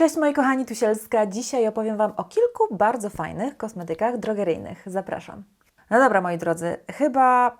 Cześć moi kochani, Tusielska. Dzisiaj opowiem Wam o kilku bardzo fajnych kosmetykach drogeryjnych. Zapraszam. No dobra, moi drodzy, chyba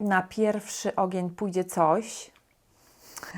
na pierwszy ogień pójdzie coś.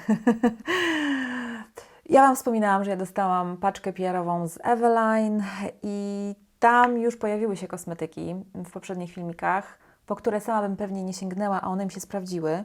ja Wam wspominałam, że ja dostałam paczkę PR-ową z Eveline i tam już pojawiły się kosmetyki w poprzednich filmikach, po które sama bym pewnie nie sięgnęła, a one mi się sprawdziły.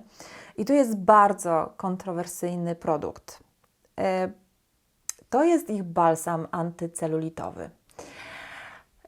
I tu jest bardzo kontrowersyjny produkt. To jest ich balsam antycelulitowy.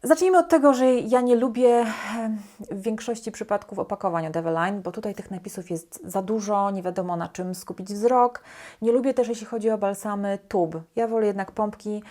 Zacznijmy od tego, że ja nie lubię w większości przypadków opakowań od Eveline, bo tutaj tych napisów jest za dużo, nie wiadomo na czym skupić wzrok. Nie lubię też, jeśli chodzi o balsamy, tub. Ja wolę jednak pompki,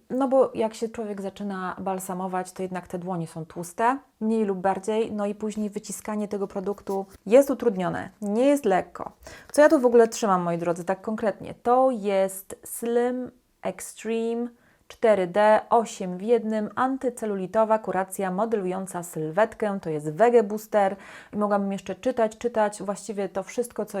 no bo jak się człowiek zaczyna balsamować, to jednak te dłonie są tłuste, mniej lub bardziej, no i później wyciskanie tego produktu jest utrudnione, nie jest lekko. Co ja tu w ogóle trzymam, moi drodzy, tak konkretnie? To jest Slim Extreme 4D 8 w jednym, antycelulitowa kuracja modelująca sylwetkę, to jest Wege Booster i mogłabym jeszcze czytać, czytać właściwie to wszystko, co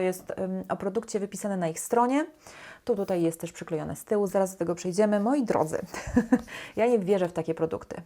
jest o produkcie wypisane na ich stronie. To tutaj jest też przyklejone z tyłu, zaraz do tego przejdziemy. Moi drodzy, ja nie wierzę w takie produkty.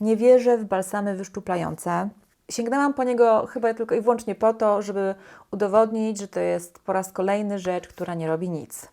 Nie wierzę w balsamy wyszczuplające. Sięgnęłam po niego chyba tylko i wyłącznie po to, żeby udowodnić, że to jest po raz kolejny rzecz, która nie robi nic.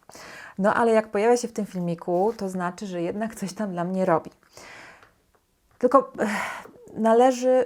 No ale jak pojawia się w tym filmiku, to znaczy, że jednak coś tam dla mnie robi. Tylko należy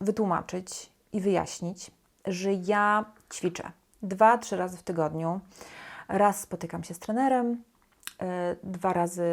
wytłumaczyć i wyjaśnić, że ja ćwiczę dwa, trzy razy w tygodniu. Raz spotykam się z trenerem, dwa razy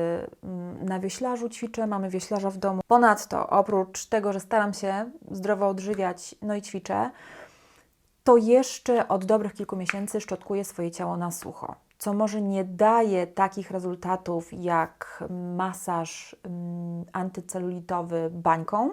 mm, na wioślarzu ćwiczę, mamy wioślarza w domu. Ponadto, oprócz tego, że staram się zdrowo odżywiać, no i ćwiczę, to jeszcze od dobrych kilku miesięcy szczotkuję swoje ciało na sucho co może nie daje takich rezultatów jak masaż um, antycelulitowy bańką,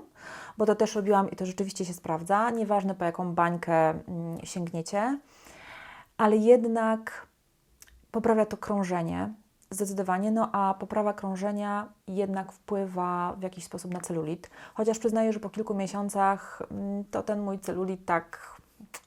bo to też robiłam i to rzeczywiście się sprawdza, nieważne po jaką bańkę um, sięgniecie, ale jednak poprawia to krążenie, zdecydowanie, no a poprawa krążenia jednak wpływa w jakiś sposób na celulit, chociaż przyznaję, że po kilku miesiącach um, to ten mój celulit tak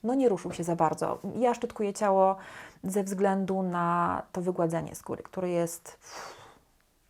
no nie ruszył się za bardzo. Ja szczotkuję ciało ze względu na to wygładzenie skóry, które jest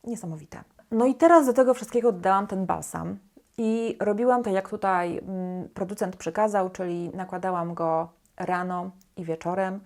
niesamowite. No i teraz do tego wszystkiego dodałam ten balsam i robiłam to, jak tutaj mm, producent przekazał, czyli nakładałam go rano i wieczorem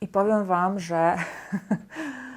i powiem Wam, że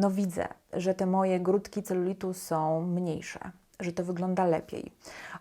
no widzę, że te moje grudki celulitu są mniejsze, że to wygląda lepiej.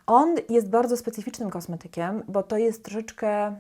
On jest bardzo specyficznym kosmetykiem, bo to jest troszeczkę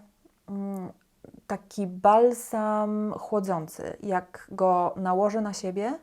mm, taki balsam chłodzący. Jak go nałożę na siebie,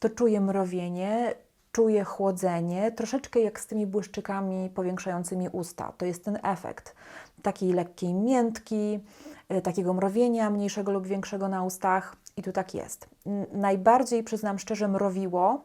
to czuję mrowienie, czuję chłodzenie, troszeczkę jak z tymi błyszczykami powiększającymi usta. To jest ten efekt takiej lekkiej miętki, y, takiego mrowienia mniejszego lub większego na ustach i tu tak jest. Najbardziej, przyznam szczerze, mrowiło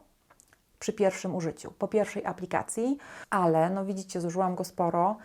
przy pierwszym użyciu, po pierwszej aplikacji, ale no widzicie, zużyłam go sporo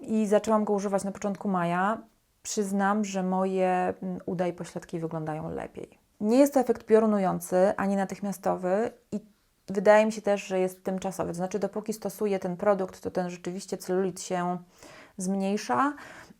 i zaczęłam go używać na początku maja przyznam, że moje uda i pośladki wyglądają lepiej. Nie jest to efekt piorunujący ani natychmiastowy i wydaje mi się też, że jest tymczasowy. To znaczy, dopóki stosuję ten produkt, to ten rzeczywiście celulit się zmniejsza.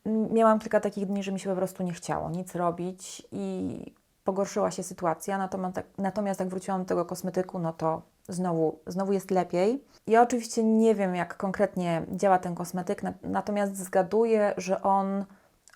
Miałam kilka takich dni, że mi się po prostu nie chciało nic robić i pogorszyła się sytuacja. Natomiast, natomiast jak wróciłam do tego kosmetyku, no to znowu, znowu jest lepiej. Ja oczywiście nie wiem, jak konkretnie działa ten kosmetyk, natomiast zgaduję, że on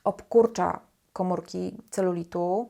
obkurcza komórki celulitu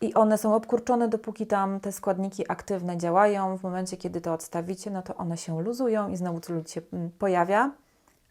i one są obkurczone, dopóki tam te składniki aktywne działają. W momencie, kiedy to odstawicie, no to one się luzują i znowu celulit się mm, pojawia.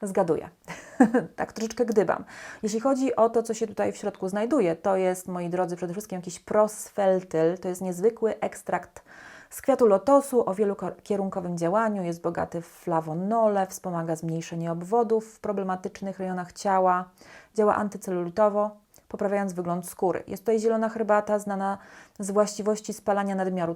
Zgaduję. tak troszeczkę gdybam. Jeśli chodzi o to, co się tutaj w środku znajduje, to jest, moi drodzy, przede wszystkim jakiś prosfeltyl. To jest niezwykły ekstrakt z kwiatu lotosu o wielokierunkowym działaniu. Jest bogaty w flawonole, wspomaga zmniejszenie obwodów w problematycznych rejonach ciała działa antycelulitowo, poprawiając wygląd skóry. Jest tutaj zielona herbata znana z właściwości spalania nadmiaru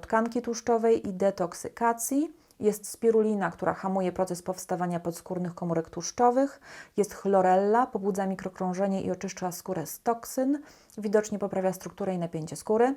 tkanki tłuszczowej i detoksykacji. Jest spirulina, która hamuje proces powstawania podskórnych komórek tłuszczowych. Jest chlorella, pobudza mikrokrążenie i oczyszcza skórę z toksyn. Widocznie poprawia strukturę i napięcie skóry.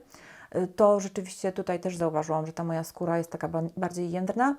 Y, To rzeczywiście tutaj też zauważyłam, że ta moja skóra jest taka ba- bardziej jędrna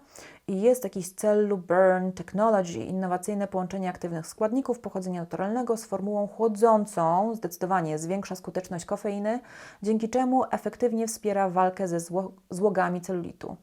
i jest jakiś Cellu Burn Technology, innowacyjne połączenie aktywnych składników pochodzenia naturalnego z formułą chłodzącą, zdecydowanie zwiększa skuteczność kofeiny, dzięki czemu efektywnie wspiera walkę ze zło- złogami celulitu.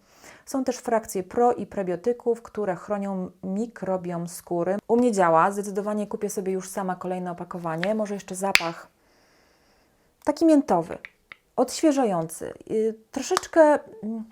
Są też frakcje pro i prebiotyków, które chronią mikrobiom skóry. U mnie działa, zdecydowanie kupię sobie już sama kolejne opakowanie, może jeszcze zapach taki miętowy, odświeżający. Yy, troszeczkę mm,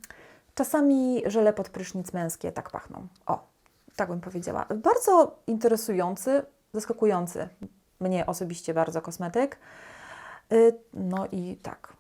czasami żele pod prysznic męskie tak pachną. O, tak bym powiedziała. Bardzo interesujący, zaskakujący mnie osobiście bardzo kosmetyk. Yy, No i tak,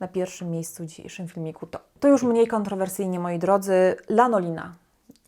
na pierwszym miejscu w dzisiejszym filmiku to. To już mniej kontrowersyjnie, moi drodzy, lanolina.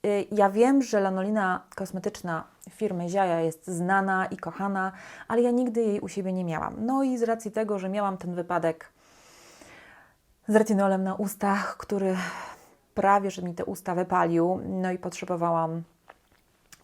Y, Ja wiem, że lanolina kosmetyczna firmy Ziaja jest znana i kochana, ale ja nigdy jej u siebie nie miałam. No i z racji tego, że miałam ten wypadek z retinolem na ustach, który prawie, że mi te usta wypalił, no i potrzebowałam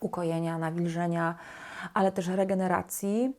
ukojenia, nawilżenia, ale też regeneracji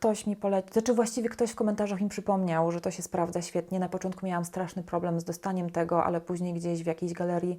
ktoś mi polecił, znaczy właściwie ktoś w komentarzach mi przypomniał, że to się sprawdza świetnie. Na początku miałam straszny problem z dostaniem tego, ale później gdzieś w jakiejś galerii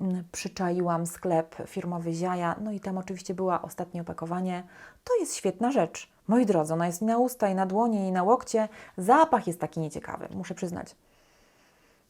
mm, przyczaiłam sklep firmowy Ziaja, no i tam oczywiście była ostatnie opakowanie. To jest świetna rzecz. Moi drodzy, ona jest i na usta, i na dłonie, i na łokcie. Zapach jest taki nieciekawy, muszę przyznać.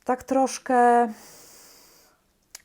Tak troszkę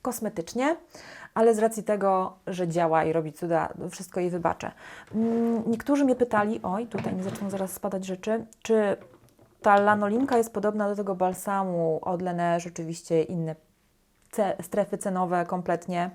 kosmetycznie, ale z racji tego, że działa i robi cuda, wszystko jej wybaczę. Mm, Niektórzy mnie pytali, oj, tutaj mi zaczną zaraz spadać rzeczy, czy ta lanolinka jest podobna do tego balsamu od Laneige, rzeczywiście inne ce- strefy cenowe kompletnie.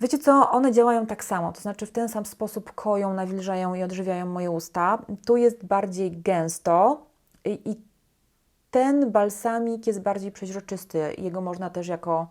Wiecie co, one działają tak samo, to znaczy w ten sam sposób koją, nawilżają i odżywiają moje usta. Tu jest bardziej gęsto i, i ten balsamik jest bardziej przeźroczysty. Jego można też jako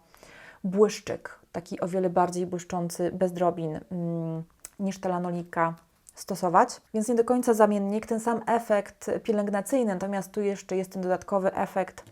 błyszczyk, taki o wiele bardziej błyszczący, bez drobin mm, niż ta lanolika stosować. Więc nie do końca zamiennik, ten sam efekt pielęgnacyjny, natomiast tu jeszcze jest ten dodatkowy efekt,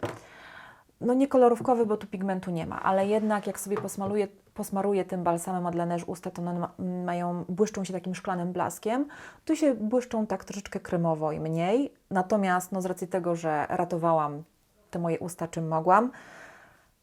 no nie kolorówkowy, bo tu pigmentu nie ma, ale jednak jak sobie posmaruję, posmaruję tym balsamem Laneige usta, to one ma, mają, błyszczą się takim szklanym blaskiem. Tu się błyszczą tak troszeczkę kremowo i mniej, natomiast no z racji tego, że ratowałam te moje usta czym mogłam,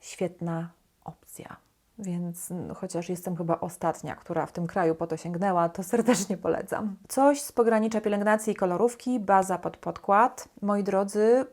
świetna opcja. Więc chociaż jestem chyba ostatnia, która w tym kraju po to sięgnęła, to serdecznie polecam. Coś z pogranicza pielęgnacji i kolorówki, baza pod podkład. Moi drodzy,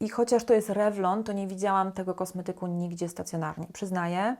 i chociaż to jest Revlon, to nie widziałam tego kosmetyku nigdzie stacjonarnie, przyznaję.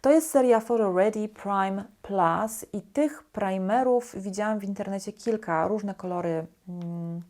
To jest seria Photo Ready Prime Plus i tych primerów widziałam w internecie kilka, różne kolory mm,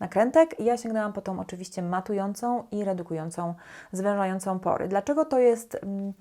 nakrętek i ja sięgnęłam po tą oczywiście matującą i redukującą, zwężającą pory. Dlaczego to jest mm,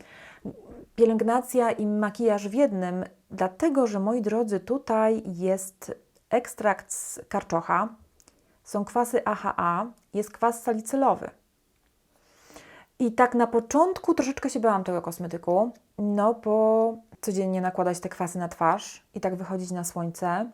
pielęgnacja i makijaż w jednym? Dlatego, że moi drodzy, tutaj jest ekstrakt z karczocha, są kwasy AHA, jest kwas salicylowy. I tak na początku troszeczkę się bałam tego kosmetyku, no bo codziennie nakładać te kwasy na twarz i tak wychodzić na słońce.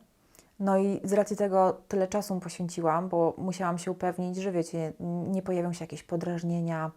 No i z racji tego tyle czasu poświęciłam, bo musiałam się upewnić, że wiecie, nie pojawią się jakieś podrażnienia,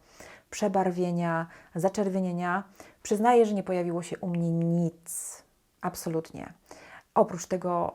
przebarwienia, zaczerwienienia. Przyznaję, że nie pojawiło się u mnie nic. Absolutnie. Oprócz tego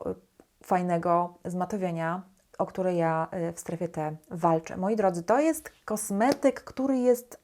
y, fajnego zmatowienia, o które ja y, w strefie T walczę. Moi drodzy, to jest kosmetyk, który jest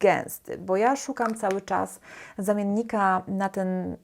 gęsty, bo ja szukam cały czas zamiennika na ten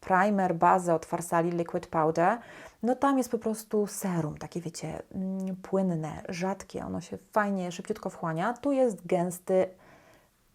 primer, bazę od Farsali Liquid Powder. No tam jest po prostu serum, takie wiecie, mm, płynne, rzadkie, ono się fajnie, szybciutko wchłania. Tu jest gęsty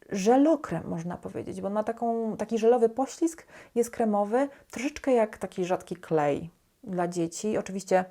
żelokrem, można powiedzieć, bo on ma taką, taki żelowy poślizg, jest kremowy, troszeczkę jak taki rzadki klej dla dzieci. Oczywiście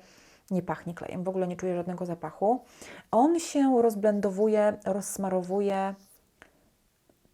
nie pachnie klejem, w ogóle nie czuję żadnego zapachu. On się rozblendowuje, rozsmarowuje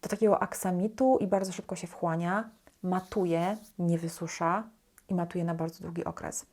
do takiego aksamitu i bardzo szybko się wchłania, matuje, nie wysusza i matuje na bardzo długi okres.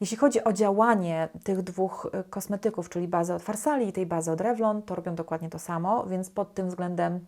Jeśli chodzi o działanie tych dwóch y, kosmetyków, czyli bazy od Farsali i tej bazy od Revlon, to robią dokładnie to samo, więc pod tym względem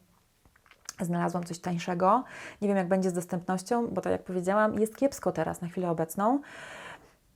znalazłam coś tańszego. Nie wiem, jak będzie z dostępnością, bo tak jak powiedziałam, jest kiepsko teraz na chwilę obecną.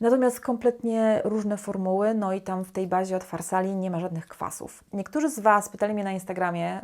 Natomiast kompletnie różne formuły, no i tam w tej bazie od Farsali nie ma żadnych kwasów. Niektórzy z Was pytali mnie na Instagramie,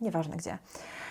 nieważne gdzie,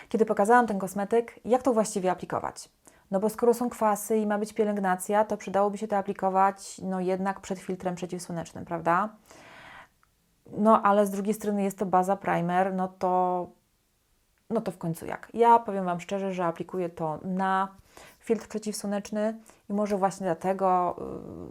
kiedy pokazałam ten kosmetyk, jak to właściwie aplikować. No bo skoro są kwasy i ma być pielęgnacja, to przydałoby się to aplikować no jednak przed filtrem przeciwsłonecznym, prawda? No, ale z drugiej strony jest to baza primer, no to, no to w końcu jak? Ja powiem Wam szczerze, że aplikuję to na filtr przeciwsłoneczny i może właśnie dlatego,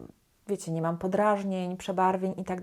yy, wiecie, nie mam podrażnień, przebarwień i tak.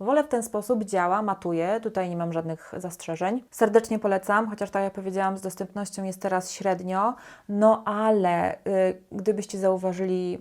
Wolę w ten sposób, działa, matuję, tutaj nie mam żadnych zastrzeżeń. Serdecznie polecam, chociaż tak jak powiedziałam, z dostępnością jest teraz średnio, no ale yy, gdybyście zauważyli yy,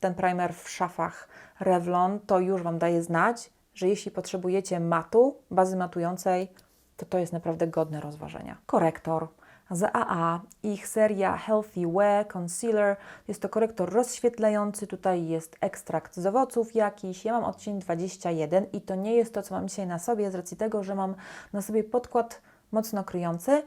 ten primer w szafach Revlon, to już Wam daje znać, że jeśli potrzebujecie matu, bazy matującej, to to jest naprawdę godne rozważenia. Korektor z AA, ich seria Healthy Wear Concealer. Jest to korektor rozświetlający, tutaj jest ekstrakt z owoców jakiś. Ja mam odcień 21 i to nie jest to, co mam dzisiaj na sobie, z racji tego, że mam na sobie podkład mocno kryjący,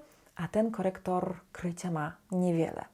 a ten korektor krycia ma niewiele.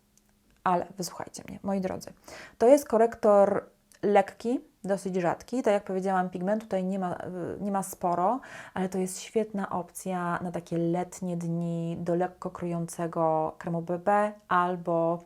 Ale wysłuchajcie mnie, moi drodzy. To jest korektor lekki, dosyć rzadki. Tak jak powiedziałam, pigmentu tutaj nie ma, nie ma sporo, ale to jest świetna opcja na takie letnie dni do lekko kryjącego kremu BB albo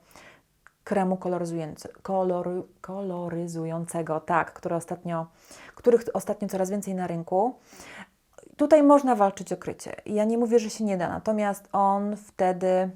kremu kolory, koloryzującego, tak, który ostatnio, których ostatnio coraz więcej na rynku. Tutaj można walczyć o krycie. Ja nie mówię, że się nie da, natomiast on wtedy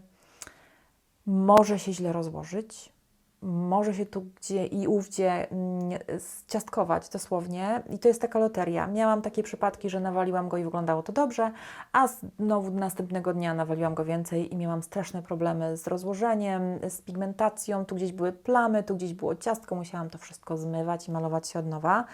może się źle rozłożyć, może się tu gdzie i ówdzie mm, ciastkować dosłownie i to jest taka loteria. Miałam takie przypadki, że nawaliłam go i wyglądało to dobrze, a znowu następnego dnia nawaliłam go więcej i miałam straszne problemy z rozłożeniem, z pigmentacją, tu gdzieś były plamy, tu gdzieś było ciastko, musiałam to wszystko zmywać i malować się od nowa.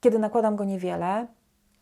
Kiedy nakładam go niewiele,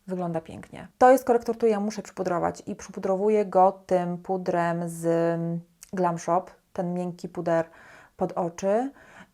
wygląda pięknie. To jest korektor, który ja muszę przypudrować i przypudrowuję go tym pudrem z Glam Shop, ten miękki puder pod oczy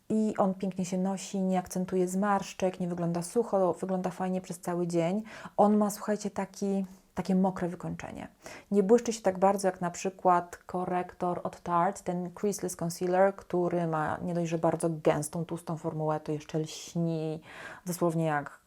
i on pięknie się nosi, nie akcentuje zmarszczek, nie wygląda sucho, wygląda fajnie przez cały dzień. On ma, słuchajcie, taki, takie mokre wykończenie. Nie błyszczy się tak bardzo jak na przykład korektor od Tarte, ten Creaseless Concealer, który ma nie dość, że bardzo gęstą, tłustą formułę, to jeszcze lśni dosłownie jak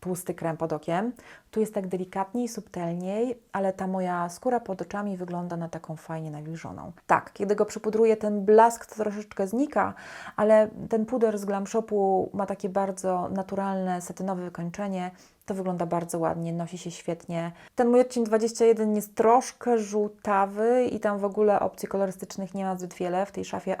tłusty krem pod okiem. Tu jest tak delikatniej, subtelniej, ale ta moja skóra pod oczami wygląda na taką fajnie nawilżoną. Tak, kiedy go przypudruję, ten blask to troszeczkę znika, ale ten puder z Glam Shopu ma takie bardzo naturalne, satynowe wykończenie. To wygląda bardzo ładnie, nosi się świetnie. Ten mój odcień 21 jest troszkę żółtawy i tam w ogóle opcji kolorystycznych nie ma zbyt wiele w tej szafie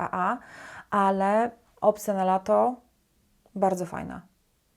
AA, ale opcja na lato bardzo fajna.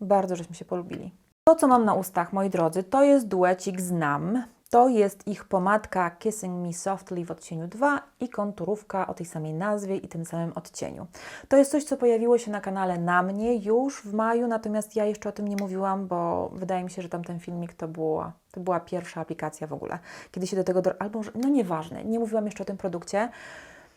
Bardzo żeśmy się polubili. To, co mam na ustach, moi drodzy, to jest duecik z NAM. To jest ich pomadka Kissing Me Softly w odcieniu 2 i konturówka o tej samej nazwie i tym samym odcieniu. To jest coś, co pojawiło się na kanale na mnie już w maju, natomiast ja jeszcze o tym nie mówiłam, bo wydaje mi się, że tamten filmik to była, to była pierwsza aplikacja w ogóle. Kiedy się do tego, do, albo, no nieważne, nie mówiłam jeszcze o tym produkcie.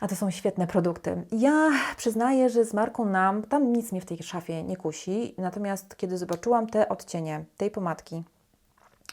A to są świetne produkty. Ja przyznaję, że z marką NAM tam nic mnie w tej szafie nie kusi. Natomiast kiedy zobaczyłam te odcienie tej pomadki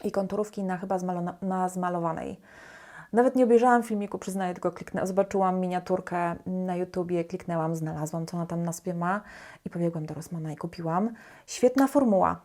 i konturówki na chyba na zmalowanej, nawet nie obejrzałam filmiku, przyznaję, tylko kliknę, zobaczyłam miniaturkę na YouTubie, kliknęłam, znalazłam, co ona tam na sobie ma i pobiegłam do Rosmana i kupiłam. Świetna formuła.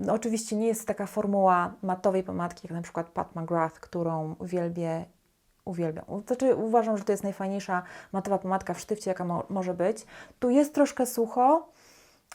Yy, oczywiście nie jest taka formuła matowej pomadki, jak na przykład Pat McGrath, którą uwielbię uwielbiam. Znaczy uważam, że to jest najfajniejsza matowa pomadka w sztywcie, jaka mo może być. Tu jest troszkę sucho,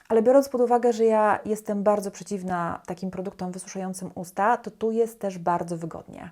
ale biorąc pod uwagę, że ja jestem bardzo przeciwna takim produktom wysuszającym usta, to tu jest też bardzo wygodnie.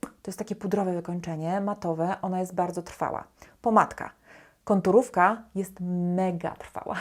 To jest takie pudrowe wykończenie, matowe, ona jest bardzo trwała. Pomadka. Konturówka jest mega trwała.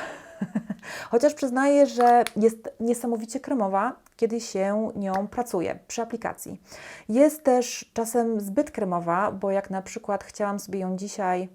Chociaż przyznaję, że jest niesamowicie kremowa, kiedy się nią pracuje przy aplikacji. Jest też czasem zbyt kremowa, bo jak na przykład chciałam sobie ją dzisiaj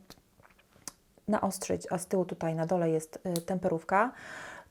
naostrzyć, a z tyłu tutaj na dole jest y, temperówka,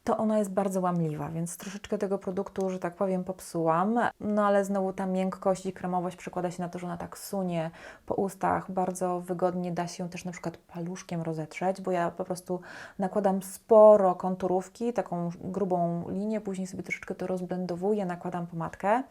to ona jest bardzo łamliwa, więc troszeczkę tego produktu, że tak powiem, popsułam. No ale znowu ta miękkość i kremowość przekłada się na to, że ona tak sunie po ustach. Bardzo wygodnie da się też na przykład paluszkiem rozetrzeć, bo ja po prostu nakładam sporo konturówki, taką grubą linię, później sobie troszeczkę to rozblendowuję, nakładam pomadkę.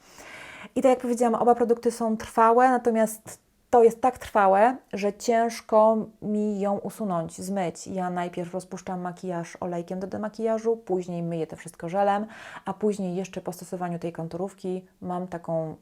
I tak jak powiedziałam, oba produkty są trwałe, natomiast to jest tak trwałe, że ciężko mi ją usunąć, zmyć. Ja najpierw rozpuszczam makijaż olejkiem do demakijażu, później myję to wszystko żelem, a później jeszcze po stosowaniu tej konturówki mam taką y,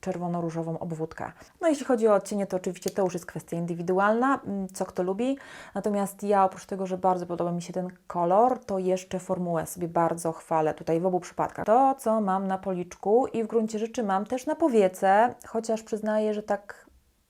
czerwono-różową obwódkę. No jeśli chodzi o odcienie, to oczywiście to już jest kwestia indywidualna, mm, co kto lubi. Natomiast ja oprócz tego, że bardzo podoba mi się ten kolor, to jeszcze formułę sobie bardzo chwalę tutaj w obu przypadkach. To, co mam na policzku i w gruncie rzeczy mam też na powiece, chociaż przyznaję, że tak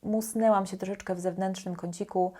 musnęłam się troszeczkę w zewnętrznym kąciku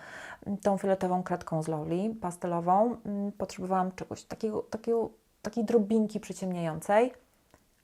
mm, tą fioletową kratką z Loli, pastelową. Mm, Potrzebowałam czegoś takiego, takiego, takiej drobinki przyciemniającej,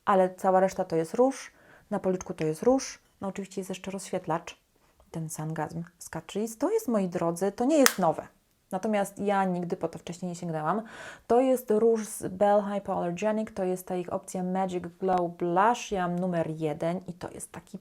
ale cała reszta to jest róż, na policzku to jest róż, no oczywiście jest jeszcze rozświetlacz, ten Sungazm z Catrice. To jest, moi drodzy, to nie jest nowe. Natomiast ja nigdy po to wcześniej nie sięgnęłam. To jest róż z Bell Hypoallergenic, to jest ta ich opcja Magic Glow Blush. Ja mam numer jeden i to jest taki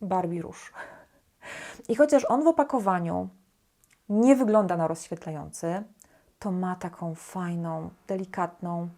Barbie róż. I chociaż on w opakowaniu nie wygląda na rozświetlający, to ma taką fajną, delikatną.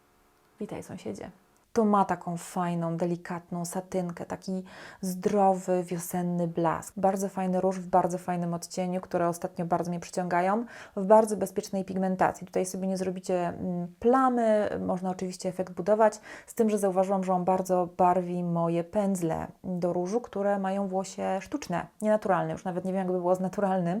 Witaj, sąsiedzie. To ma taką fajną, delikatną satynkę, taki zdrowy, wiosenny blask. Bardzo fajny róż w bardzo fajnym odcieniu, które ostatnio bardzo mnie przyciągają, w bardzo bezpiecznej pigmentacji. Tutaj sobie nie zrobicie mm, plamy, można oczywiście efekt budować, z tym, że zauważyłam, że on bardzo barwi moje pędzle do różu, które mają włosie sztuczne, nienaturalne. Już nawet nie wiem, jakby było z naturalnym.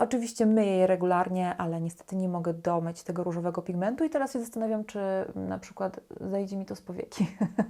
Oczywiście myję je regularnie, ale niestety nie mogę domyć tego różowego pigmentu i teraz się zastanawiam, czy na przykład zejdzie mi to z powieki.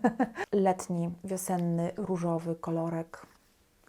Letni, wiosenny, różowy kolorek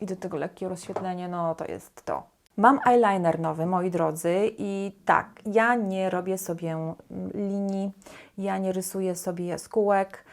i do tego lekkie rozświetlenie, no to jest to. Mam eyeliner nowy, moi drodzy, i tak, ja nie robię sobie linii, ja nie rysuję sobie jaskółek,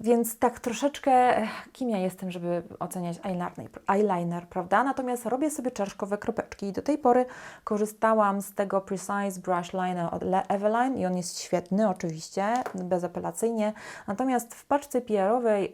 więc tak troszeczkę, ech, kim ja jestem, żeby oceniać eyeliner, eyeliner, prawda? Natomiast robię sobie czaszkowe kropeczki i do tej pory korzystałam z tego Precise Brush Liner od Eveline i on jest świetny oczywiście, bezapelacyjnie. Natomiast w paczce PR-owej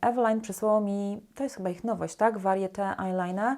Eveline przysłało mi, to jest chyba ich nowość, tak? Varieté Eyeliner.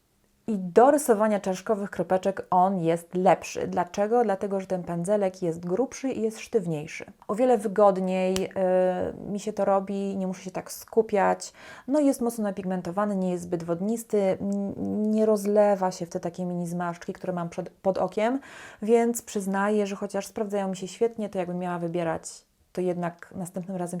I do rysowania czaszkowych kropeczek on jest lepszy. Dlaczego? Dlatego, że ten pędzelek jest grubszy i jest sztywniejszy. O wiele wygodniej yy, mi się to robi, nie muszę się tak skupiać. No jest mocno napigmentowany, nie jest zbyt wodnisty, nie rozlewa się w te takie mini zmarszczki, które mam przed, pod okiem, więc przyznaję, że chociaż sprawdzają mi się świetnie, to jakbym miała wybierać to jednak następnym razem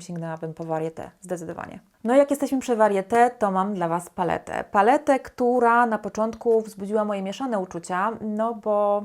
sięgnęłabym po warietę, zdecydowanie. No jak jesteśmy przy warietę, to mam dla Was paletę. Paletę, która na początku wzbudziła moje mieszane uczucia, no bo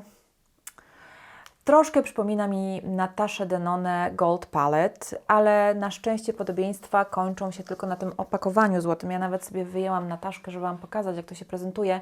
Troszkę przypomina mi Nataszę Denone Gold Palette, ale na szczęście podobieństwa kończą się tylko na tym opakowaniu złotym. Ja nawet sobie wyjęłam Nataszkę, żeby Wam pokazać, jak to się prezentuje.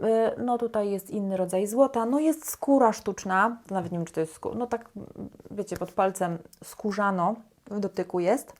Yy, No tutaj jest inny rodzaj złota. No jest skóra sztuczna, nawet nie wiem, czy to jest skóra. No tak, wiecie, pod palcem skórzano w dotyku jest.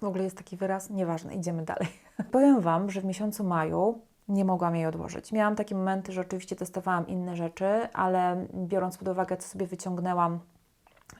W ogóle jest taki wyraz, nieważne, idziemy dalej. Powiem Wam, że w miesiącu maju nie mogłam jej odłożyć. Miałam takie momenty, że oczywiście testowałam inne rzeczy, ale biorąc pod uwagę, co sobie wyciągnęłam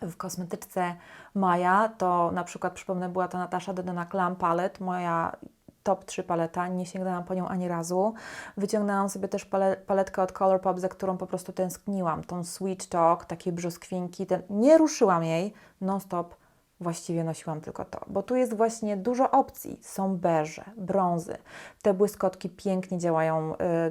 w kosmetyczce Maja, to na przykład przypomnę, była to Natasza Dedona Glam Palette, moja top 3 paleta, nie sięgnęłam po nią ani razu. Wyciągnęłam sobie też pale, paletkę od Colourpop, za którą po prostu tęskniłam, tą Sweet Talk, takie brzoskwinki, ten, nie ruszyłam jej non-stop, właściwie nosiłam tylko to, bo tu jest właśnie dużo opcji. Są beże, brązy. Te błyskotki pięknie działają, y,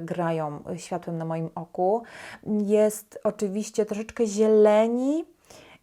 grają światłem na moim oku. Jest oczywiście troszeczkę zieleni.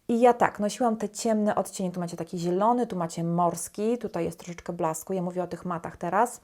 I ja tak, nosiłam te ciemne odcienie. Tu macie taki zielony, tu macie morski, tutaj jest troszeczkę blasku. Ja mówię o tych matach teraz.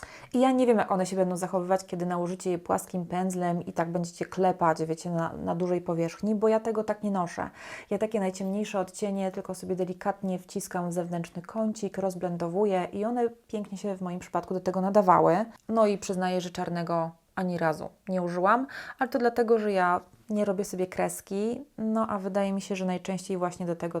I ja nie wiem, jak one się będą zachowywać, kiedy nałożycie je płaskim pędzlem i tak będziecie klepać, wiecie, na, na dużej powierzchni, bo ja tego tak nie noszę. Ja takie najciemniejsze odcienie tylko sobie delikatnie wciskam w zewnętrzny kącik, rozblendowuję i one pięknie się w moim przypadku do tego nadawały. No i przyznaję, że czarnego ani razu nie użyłam, ale to dlatego, że ja nie robię sobie kreski, no a wydaje mi się, że najczęściej właśnie do tego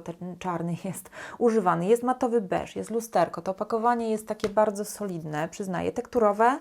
ten czarny jest używany. Jest matowy beż, jest lusterko, to opakowanie jest takie bardzo solidne, przyznaję, tekturowe,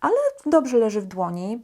ale dobrze leży w dłoni.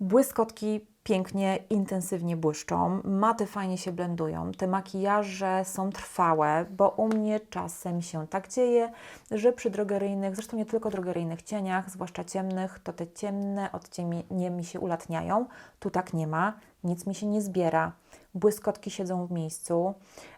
Błyskotki pięknie, intensywnie błyszczą, maty fajnie się blendują, te makijaże są trwałe, bo u mnie czasem się tak dzieje, że przy drogeryjnych, zresztą nie tylko drogeryjnych cieniach, zwłaszcza ciemnych, to te ciemne odcienie mi się ulatniają, tu tak nie ma, nic mi się nie zbiera, błyskotki siedzą w miejscu.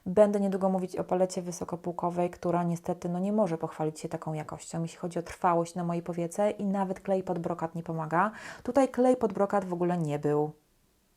Będę niedługo mówić o palecie wysokopółkowej, która niestety no, nie może pochwalić się taką jakością, jeśli chodzi o trwałość na mojej powiece i nawet klej pod brokat nie pomaga. Tutaj klej pod brokat w ogóle nie był.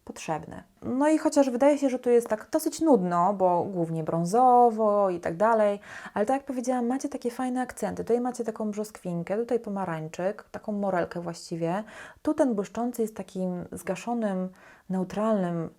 potrzebny. No i chociaż wydaje się, że tu jest tak dosyć nudno, bo głównie brązowo i tak dalej, ale tak jak powiedziałam, macie takie fajne akcenty. Tutaj macie taką brzoskwinkę, tutaj pomarańczyk, taką morelkę właściwie. Tu ten błyszczący jest takim zgaszonym, neutralnym,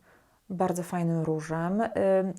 bardzo fajnym różem.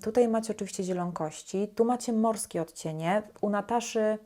Tutaj macie oczywiście zielonkości, tu macie morskie odcienie. U Nataszy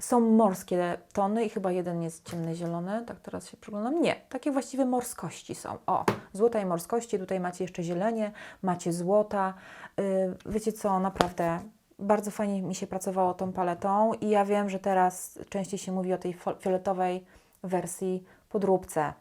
są morskie tony i chyba jeden jest ciemny zielony, tak teraz się przyglądam. Nie, takie właściwie morskości są. O, złota i morskości, tutaj macie jeszcze zielenie, macie złota. Yy, wiecie co, naprawdę bardzo fajnie mi się pracowało tą paletą i ja wiem, że teraz częściej się mówi o tej fioletowej wersji podróbce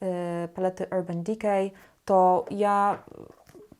yy, palety Urban Decay, to ja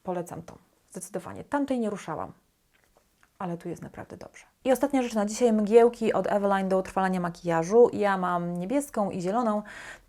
polecam tą, zdecydowanie. Tamtej nie ruszałam ale tu jest naprawdę dobrze. I ostatnia rzecz na dzisiaj, mgiełki od Eveline do utrwalania makijażu. Ja mam niebieską i zieloną.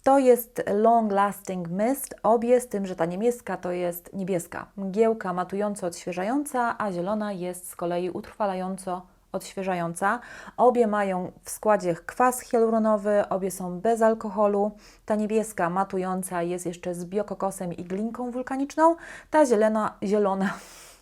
To jest Long Lasting Mist, obie z tym, że ta niebieska to jest niebieska. Mgiełka matująco odświeżająca, a zielona jest z kolei utrwalająco odświeżająca. Obie mają w składzie kwas hialuronowy, obie są bez alkoholu. Ta niebieska matująca jest jeszcze z biokokosem i glinką wulkaniczną. Ta zielona, zielona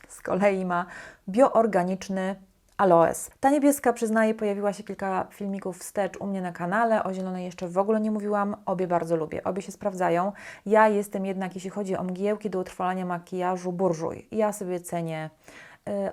z kolei ma bioorganiczny aloes. Ta niebieska, przyznaję, pojawiła się kilka filmików wstecz u mnie na kanale. O zielonej jeszcze w ogóle nie mówiłam. Obie bardzo lubię, obie się sprawdzają. Ja jestem jednak, jeśli chodzi o mgiełki do utrwalania makijażu, burżuj. Ja sobie cenię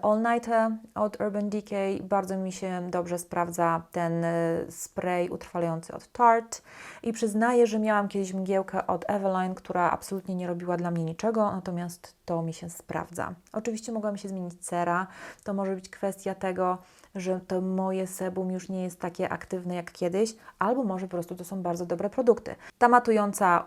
All Nighter od Urban Decay. Bardzo mi się dobrze sprawdza ten y, spray utrwalający od Tarte. I przyznaję, że miałam kiedyś mgiełkę od Eveline, która absolutnie nie robiła dla mnie niczego, natomiast to mi się sprawdza. Oczywiście mogła mi się zmienić cera. To może być kwestia tego, że to moje sebum już nie jest takie aktywne jak kiedyś, albo może po prostu to są bardzo dobre produkty. Ta matująca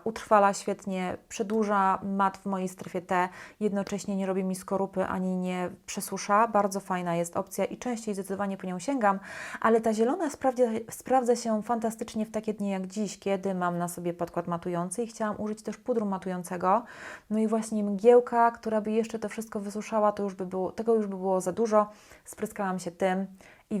utrwala świetnie, przedłuża mat w mojej strefie T, jednocześnie nie robi mi skorupy ani nie przesusza. Bardzo fajna jest opcja i częściej zdecydowanie po nią sięgam, ale ta zielona sprawdza, sprawdza się fantastycznie w takie dni jak dziś, kiedy mam na sobie podkład matujący i chciałam użyć też pudru matującego. No i właśnie mgiełka, która by jeszcze to wszystko wysuszała, to już by było, tego już by było za dużo. Spryskałam się tym i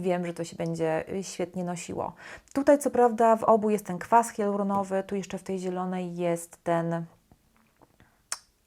wiem, że to się będzie y, świetnie nosiło. Tutaj co prawda w obu jest ten kwas hialuronowy, tu jeszcze w tej zielonej jest ten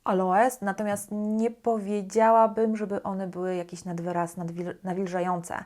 aloes, natomiast nie powiedziałabym, żeby one były jakieś nad wyraz nadwil- nawilżające.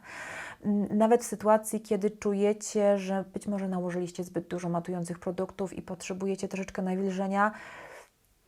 Nawet w sytuacji, kiedy czujecie, że być może nałożyliście zbyt dużo matujących produktów i potrzebujecie troszeczkę nawilżenia,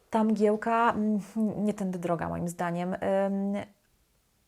ta mgiełka mm, nie tędy droga moim zdaniem.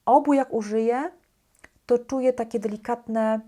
Obu jak użyję, to czuję takie delikatne,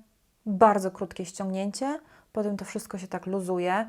bardzo krótkie ściągnięcie. Potem to wszystko się tak luzuje.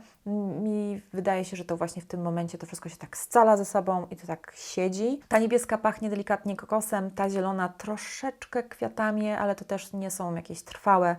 Mi wydaje się, że to właśnie w tym momencie to wszystko się tak scala ze sobą i to tak siedzi. Ta niebieska pachnie delikatnie kokosem, ta zielona troszeczkę kwiatami, ale to też nie są jakieś trwałe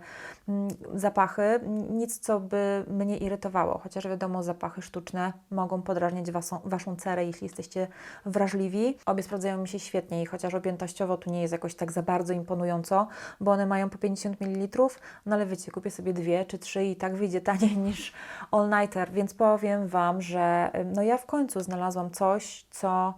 zapachy. Nic, co by mnie irytowało, chociaż wiadomo, zapachy sztuczne mogą podrażniać wasą, Waszą cerę, jeśli jesteście wrażliwi. Obie sprawdzają mi się świetnie i chociaż objętościowo tu nie jest jakoś tak za bardzo imponująco, bo one mają po 50 ml, no ale wiecie, kupię sobie dwie czy trzy i tak wyjdzie taniej niż All Nighter, więc powiem Wam, że no ja w końcu znalazłam coś, co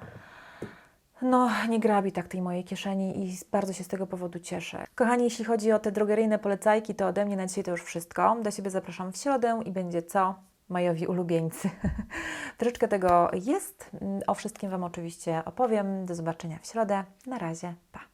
no, nie grabi tak tej mojej kieszeni i bardzo się z tego powodu cieszę. Kochani, jeśli chodzi o te drogeryjne polecajki, to ode mnie na dzisiaj to już wszystko. Do siebie zapraszam w środę i będzie co? Majowi ulubieńcy. Troszeczkę tego jest. O wszystkim Wam oczywiście opowiem. Do zobaczenia w środę. Na razie. Pa.